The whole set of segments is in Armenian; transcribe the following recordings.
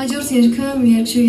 Հաջորդ երգը մի երկչու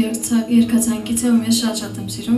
երկացանկից է ու ես շատ-շատ եմ սիրում,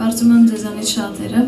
կարծում եմ ձեզանից շատերը։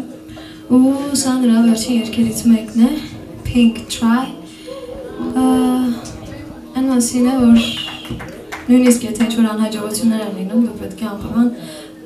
Ու սա նրա վերջին երգերից մեկն է, Pink Try։ Այն մասին է, որ նույնիսկ եթե ինչ-որ անհաջողություններ են լինում, դու պետք է անպայման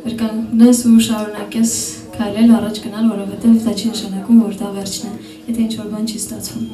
կրկնես ու շարունակես քայլել առաջ գնալ, որովհետև դա չի նշանակում, որ դա վերջն է, եթե ինչ-որ բան չի ստացվում։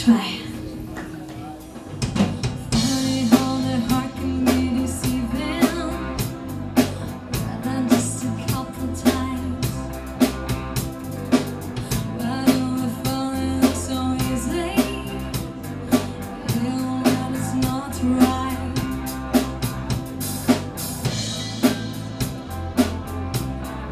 Try.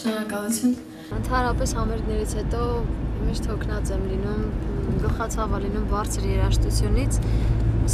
Շնորհակալություն։ Ընդհանրապես համերգներից հետո միշտ հոգնած եմ լինում, գլխացավ լինում բարձր երաժշտությունից։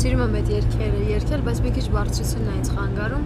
Սիրում եմ այդ երգերը երգել, բայց մի քիչ բարձրությունն է ինձ խանգարում։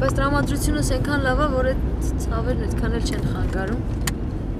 Բայց տրամադրությունս այնքան լավ է, որ այդ ցավերն այդքան էլ չեն խանգարում,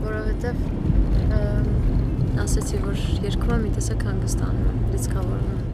որովհետև ասեցի, որ երգում եմ, մի տեսակ հանգստանում եմ, լիցքավորում